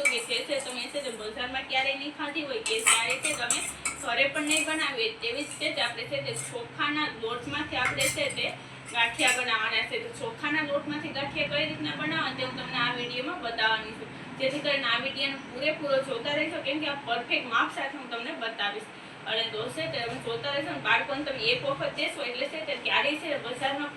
આવીશું કે જે છે, તમે છે તે બજારમાં ક્યારેય નહીં ખાધી હોય કે ત્યારે છે, તમે ઘરે પણ નહીં બનાવીએ તેવી જ રીતે આપણે છે તે ચોખાના લોટમાંથી આપણે છે તે ગાંઠિયા બનાવવાના છે. તો ચોખાના લોટમાંથી ગાંઠિયા કઈ રીતના બનાવવા તે હું તમને આ વિડીયોમાં બતાવવાની છું. જેથી કરીને આ વિડીયોને પૂરેપૂરો જોતા રહેશો, કેમ કે આ પરફેક્ટ માપ સાથે હું તમને બતાવીશ. અને દોસ્તે તમે જોતા રહેશો ને બાળકોને તમે એક વખત દેશો એટલે છે તે ક્યારેય છે બજારમાં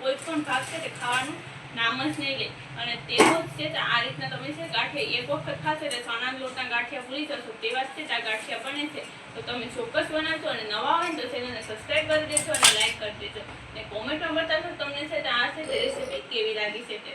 કોઈ પણ ભાગ છે તે ખાવાનું નામ જ નહીં લે. અને તેવો જ છે આ રીતના તમે છે ગાંઠિયા એક વખત ખાશે એટલે ચણાના લોટના ગાંઠિયા ભૂલી જશો. તેવા જ છે આ ગાંઠિયા બને છે. તો તમે ચોક્કસ બનાવજો અને નવા હોય તો ચેનલને સબસ્ક્રાઈબ કરી દેજો અને લાઈક કરી દેજો. અને કોમેન્ટમાં બતાવશો તમને છે આ છે તે રેસીપી કેવી લાગી છે તે.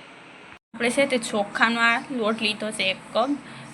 આપણે છે તે ચોખાનો આ લોટ લીધો છે એક કપ.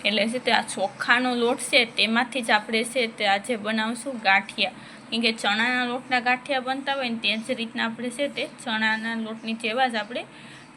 એટલે છે તે આ ચોખાનો લોટ છે તેમાંથી જ આપણે છે તે આજે બનાવશું ગાંઠિયા. કેમ કે ચણાના લોટના ગાંઠિયા બનતા હોય ને તે જ રીતના આપણે છે તે ચણાના લોટની જેવા જ આપણે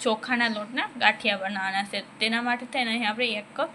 ચોખાના લોટના ગાંઠિયા બનાવવાના છે. તેના માટે થઈને અહીં આપણે એક કપ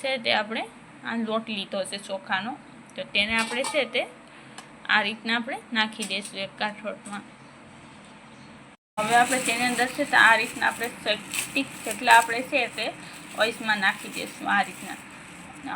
છે તે આપણે આ લોટ લીધો છે ચોખાનો. તો તેને આપણે છે તે આ રીતના આપણે નાખી દઈશું એક કાઠોટમાં હવે આપણે તેની અંદર છે તો આ રીતના આપણે સેપ્ટિક જેટલા આપણે છે તે ઓઇસમાં નાખી દઈશું આ રીતના.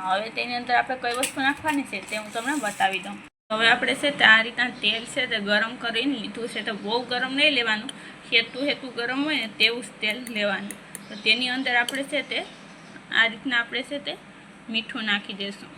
હવે તેની અંદર આપણે કઈ વસ્તુ નાખવાની છે તે હું તમને બતાવી દઉં. હવે આપણે છે તે આ રીતના તેલ છે તે ગરમ કરીને લીધું છે તો બહુ ગરમ નહીં લેવાનું. હેતું હેતું ગરમ હોય ને તેવું જ તેલ લેવાનું. તો તેની અંદર આપણે છે તે આ રીતના આપણે છે તે મીઠું નાખી દઈશું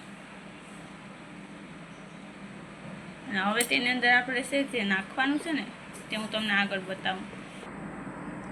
હવે તેની અંદર આપણે છે જે નાખવાનું છે ને તે હું તમને આગળ બતાવું.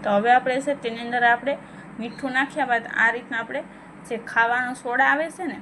તો હવે આપણે છે તેની અંદર આપણે મીઠું નાખ્યા બાદ આ રીતના આપણે જે ખાવાનો સોડા આવે છે ને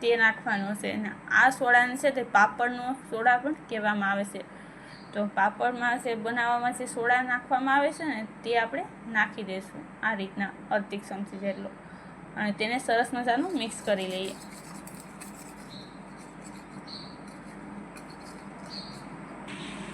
તે નાખવાનો છે અને આ સોડાને છે તે પાપડનો સોડા પણ કહેવામાં આવે છે. તો પાપડમાં છે બનાવવામાં જે સોડા નાખવામાં આવે છે ને તે આપણે નાખી દઈશું. આ રીતના અર્ધિક ચમચી જેટલો. અને તેને સરસ મજાનું મિક્સ કરી લઈએ.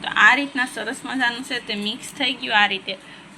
તો આ રીતના સરસ મજાનું છે તે મિક્સ થઈ ગયું આ રીતે.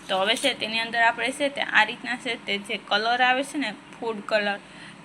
તો હવે છે તેની અંદર આપણે છે તે આ રીતના છે તે જે કલર આવે છે ને ફૂડ કલર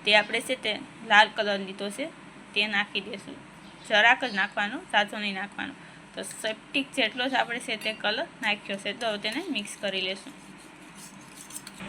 તે આપણે છે તે લાલ કલર લીધો છે, તે નાખી દઈશું જરાક જ નાખવાનું, સાચો નહીં નાખવાનો. તો સેપ્ટિક જેટલો જ આપણે છે તે કલર નાખ્યો છે, તો તેને મિક્સ કરી લેશું.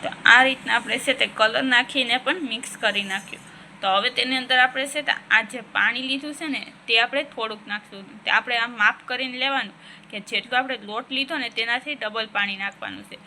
તો આ રીતના આપણે છે તે કલર નાખીને પણ મિક્સ કરી નાખ્યું. તો હવે તેની અંદર આપણે છે તે આ જે પાણી લીધું છે ને, તે આપણે થોડુંક નાખશું. તે આપણે આમ માપ કરીને લેવાનું કે જેટલું આપણે લોટ લીધો ને તેનાથી ડબલ પાણી નાખવાનું છે.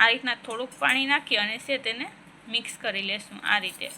આ રીતના થોડુંક પાણી નાખી અને છે તેને મિક્સ કરી લેશું આ રીતે.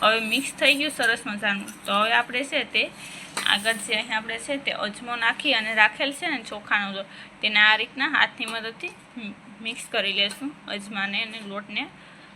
હવે મિક્સ થઈ ગયું સરસ મજાનું. તો હવે આપણે છે તે આગળ જે અહીં આપણે છે તે અજમો નાખી અને રાખેલ છે ને ચોખાનો લોટ તેને આ રીતના હાથની મદદથી મિક્સ કરી લેશું અજમાને અને લોટને.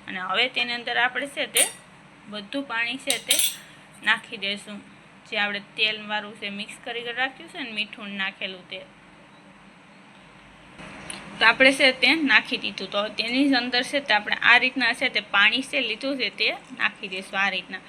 અને હવે તેની અંદર આપણે છે તે બધું પાણી છે તે નાખી દઈશું જે આપણે તેલવાળું છે મિક્સ કરી રાખ્યું છે ને મીઠું નાખેલું તે. તો આપણે છે તે નાખી દીધું. તો તેની અંદર છે તે આપણે આ રીતના છે તે પાણી છે લીધું છે તે નાખી દઈશું આ રીતના.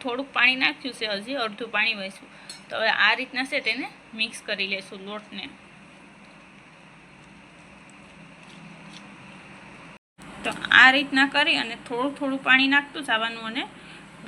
થોડુંક પાણી નાખ્યું છે હજી, અડધું પાણી વહીશું. તો હવે આ રીતના છે તેને મિક્સ કરી લેશું લોટને. તો આ રીતના કરી અને થોડું થોડું પાણી નાખતું જવાનું અને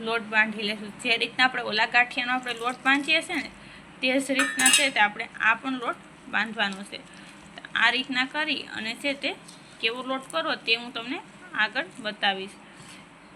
લોટ બાંધી લેશું. જે રીતના આપણે ઓલા ગાંઠિયાનો આપણે લોટ બાંધીએ છીએ ને, તે જ રીતના છે તે આપણે આ પણ લોટ બાંધવાનો છે. આ રીતના કરી અને છે તે કેવો લોટ કરવો તે હું તમને આગળ બતાવીશ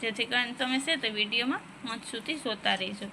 જેથી કરીને તમે છે તે વિડીયોમાં અંત સુધી જોતા રહીજો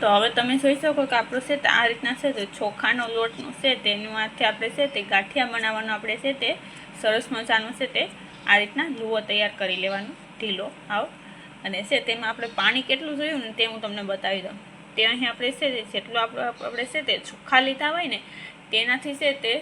તો હવે તમે જોઈ શકો કે આપણો છે તે આ રીતના છે તે ચોખાનો લોટનું છે તેનું હાથે આપણે છે તે ગાંઠિયા બનાવવાનો આપણે છે તે સરસ મજાનું છે તે આ રીતના લુવો તૈયાર કરી લેવાનું ઢીલો આવ અને છે તેમાં આપણે પાણી કેટલું જોયું ને તે હું તમને બતાવી દઉં તે અહીં આપણે છે તે જેટલું આપણે આપણે છે તે ચોખ્ખા લીધા હોય ને તેનાથી છે તે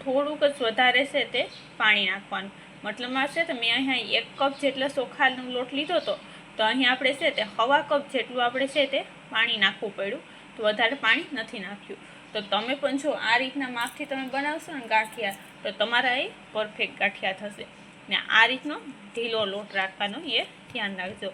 થોડુંક જ વધારે છે તે પાણી નાખવાનું. મતલબમાં છે તો મેં અહીંયા એક કપ જેટલા ચોખાનો લોટ લીધો હતો, તો અહીં આપણે છે તે હવા કપ જેટલું આપણે છે તે પાણી નાખવું પડ્યું, તો વધારે પાણી નથી નાખ્યું. તો તમે પણ જો આ રીતના માપથી તમે બનાવશો ને ગાંઠિયા, તો તમારા એ પરફેક્ટ ગાંઠિયા થશે. ને આ રીતનો ઢીલો લોટ રાખવાનો એ ધ્યાન રાખજો,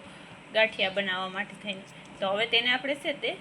ગાંઠિયા બનાવવા માટે થઈને. તો હવે તેને આપણે છે તે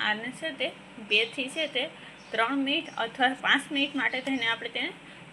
આને છે તે બેથી છે તે ત્રણ મિનિટ અથવા પાંચ મિનિટ માટે થઈને આપણે તેને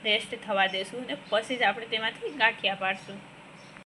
રેસ્ટ થવા દઈશું અને પછી જ આપણે તેમાંથી ગાંઠિયા પાડશું.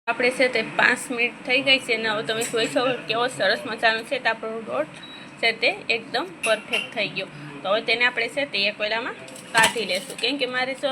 આપણે છે તે પાંચ મિનિટ થઈ ગઈ છે ને હવે તમે જોઈ શકો કેવો સરસ મજાનો છે તે આપણો રોટ છે તે એકદમ પરફેક્ટ થઈ ગયો. તો હવે તેને આપણે છે તે એક વેલામાં કાઢી લેશું. કેમ કે મારે જો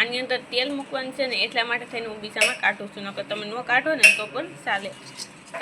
આની અંદર તેલ મૂકવાનું છે ને એટલા માટે થઈને હું બીજામાં કાઢું છું. નકર તમે ન કાઢો ને તો પણ ચાલે.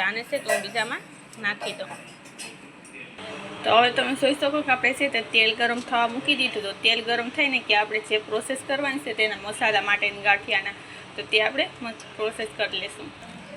આને છે તો બીજામાં નાખી દઉં. તો હવે તમે જોઈ શકો કે આપણે છે તે તેલ ગરમ થવા મૂકી દીધું. તો તેલ ગરમ થઈને કે આપણે જે પ્રોસેસ કરવાની છે તેના મસાલા માટેની ગાંઠિયાના, તો તે આપણે પ્રોસેસ કરી લેશું.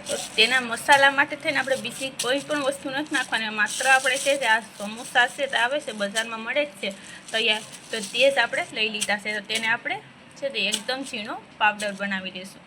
તો તેના મસાલા માટે થઈને આપણે બીજી કોઈ પણ વસ્તુ નથી નાખવાની. માત્ર આપણે છે તે આ સમોસા છે તે આવે છે, બજારમાં મળે જ છે, તૈયાર. તો તે જ આપણે લઈ લીધા છે. તો તેને આપણે છે તે એકદમ ઝીણો પાવડર બનાવી દઈશું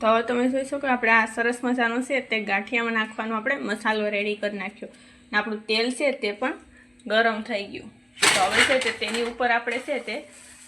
તો હવે તમે જોઈ શકો આપણે આ સરસ મજાનો છે તે ગાંઠિયામાં નાખવાનો આપણે મસાલો રેડી કરી નાખ્યો. આપણું તેલ છે તે પણ ગરમ થઈ ગયું. તો હવે છે તે તેની ઉપર આપણે છે તે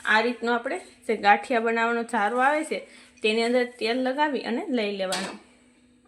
આ રીતનો આપણે જે ગાંઠિયા બનાવવાનો ચારો આવે છે, તેની અંદર તેલ લગાવી અને લઈ લેવાનું.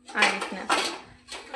આ રીતના.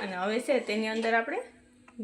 અને હવે છે તેની અંદર આપણે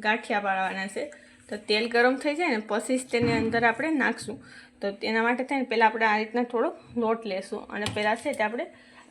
ગાંઠિયા પાડવાના છે. તો તેલ ગરમ થઈ જાય ને પછી જ તેની અંદર આપણે નાખશું. તો તેના માટે થઈને પહેલાં આપણે આ રીતના થોડો લોટ લેશું અને પહેલાં છે તે આપણે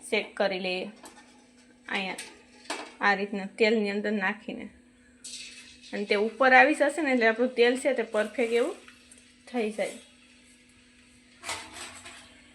શેક કરી લઈએ. અહીંયા આ રીતના તેલની અંદર નાખીને. અને તે ઉપર આવી જશે ને એટલે આપણું તેલ છે તે પરફેક્ટ એવું થઈ જાય.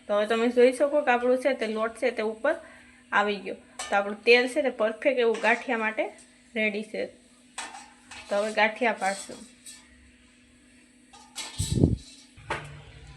તો હવે તમે જોઈ શકો કે આપણું છે તે લોટ છે તે ઉપર આવી ગયો. તો આપણું તેલ છે તે પરફેક્ટ એવું ગાંઠિયા માટે રેડી છે. તો હવે ગાંઠિયા પાડશું.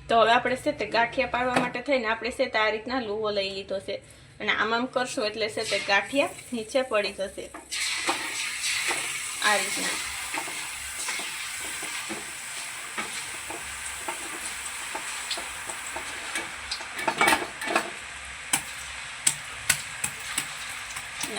તો હવે આપણે છે તે ગાંઠિયા પાડવા માટે થઈને આપણે છે તે આ રીતના લુવો લઈ લીધો છે. અને આમ આમ કરશું એટલે છે તે ગાંઠિયા નીચે પડી જશે. આ રીતના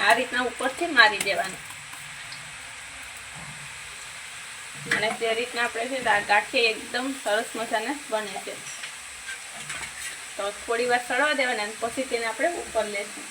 આ રીતના ઉપરથી મારી દેવાનું. અને તે રીતના આપણે છે ગાંઠી એકદમ સરસ મજાને બને છે. તો થોડી વાર સળવા દેવાના પછી તેને આપણે ઉપર લેશું.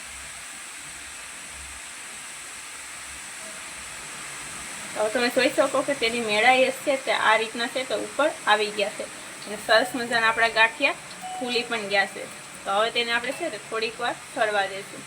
તો તમે જોઈ શકો કે તેની મેળાઈ છે તે આ રીતના છે તો ઉપર આવી ગયા છે. અને સરસ મજાના આપણા ગાંઠિયા ફૂલી પણ ગયા છે. તો હવે તેને આપણે છે તે થોડીક વાર સળવા દઈશું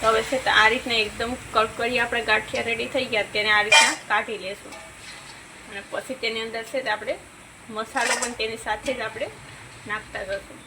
તો હવે છે તો આ રીતના એકદમ કડકડી આપણે ગાંઠિયા રેડી થઈ ગયા, તેને આ રીતના કાઢી લેશું. અને પછી તેની અંદર છે તે આપણે મસાલો પણ તેની સાથે જ આપણે નાખતા જશું.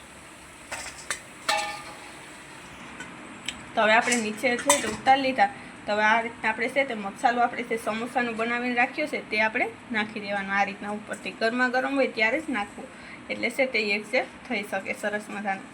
તો હવે આપણે નીચે છે તે ઉતારી લીધા તો હવે આ રીતના આપણે છે તે મસાલો આપણે જે સમોસાનું બનાવીને રાખ્યો છે તે આપણે નાખી દેવાનું. આ રીતના ઉપરથી ગરમા ગરમ હોય ત્યારે જ નાખવું. એટલે છે તે એક છે થઈ શકે સરસ મજાનું.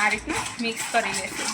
આ રીતના મિક્સ કરી લેશું.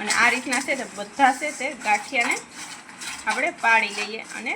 અને આ રીતના છે તે બધા છે તે ગાંઠિયાને આપણે પાડી લઈએ અને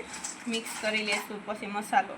મિક્સ કરી લઈશું પછી મસાલો.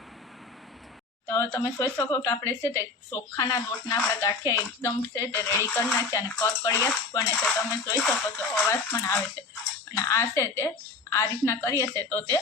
તો તમે જોઈ શકો કે આપણે છે તે ચોખાના લોટના આપણા ગાંઠિયા એકદમ છે તે રેડી કરી નાખ્યા અને કરકડિયા બને છે. તમે જોઈ શકો છો, અવાજ પણ આવે છે. અને આ છે તે, આ રીતના કરીએ છે તો તે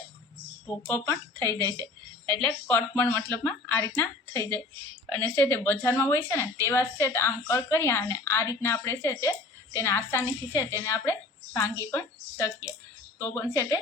ભૂકો પણ થઈ જાય છે. એટલે કટ પણ મતલબમાં આ રીતના થઈ જાય. અને છે તે બજારમાં હોય છે ને, તેવા છે તે આમ કરકરિયા અને આ રીતના આપણે છે તે, તેને આસાનીથી છે તેને આપણે ભાંગી પણ શકીએ. તો પણ છે તે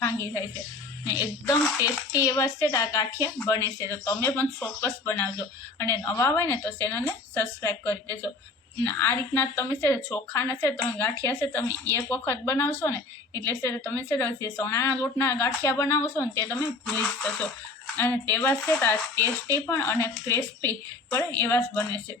ભાંગી જાય છે. ને એકદમ ટેસ્ટી એવા છે આ ગાંઠિયા. બને છે. તો તમે પણ ચોક્કસ બનાવજો. અને નવા હોય ને તો ચેનલને સબસ્ક્રાઈબ કરી દેજો. અને આ રીતના તમે છે ચોખાના છે તમે ગાંઠિયા છે તમે એક વખત બનાવશો ને એટલે છે તમે છે જે સોનાના લોટના ગાંઠિયા બનાવશો ને તે તમે ભૂલી જ અને તેવા છે ટેસ્ટી પણ અને ક્રિસ્પી પણ એવા જ બને છે.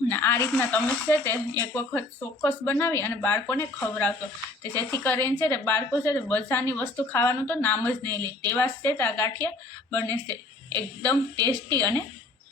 અને આ રીતના તમે છે તે એક વખત ચોક્કસ બનાવી અને બાળકોને ખવડાવશો. તો જેથી કરીને છે તે બાળકો છે તે બધાની વસ્તુ ખાવાનું તો નામ જ નહીં લે. તેવા છે તે આ ગાંઠિયા બને છે. એકદમ ટેસ્ટી અને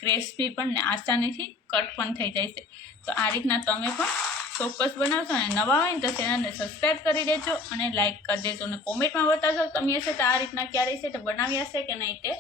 ક્રેસ્પી પણ ને આસાનીથી કટ પણ થઈ જાય છે. તો આ રીતના તમે પણ ચોક્કસ બનાવશો અને નવા હોય ને તો ચેનલને સબસ્ક્રાઈબ કરી દેજો અને લાઇક કરી દેજો અને કોમેન્ટમાં બતાવશો તમે છે તો આ રીતના ક્યારેય છે તે બનાવ્યા છે કે નહીં તે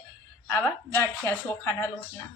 આવા ગાંઠિયા ચોખાના લોટના.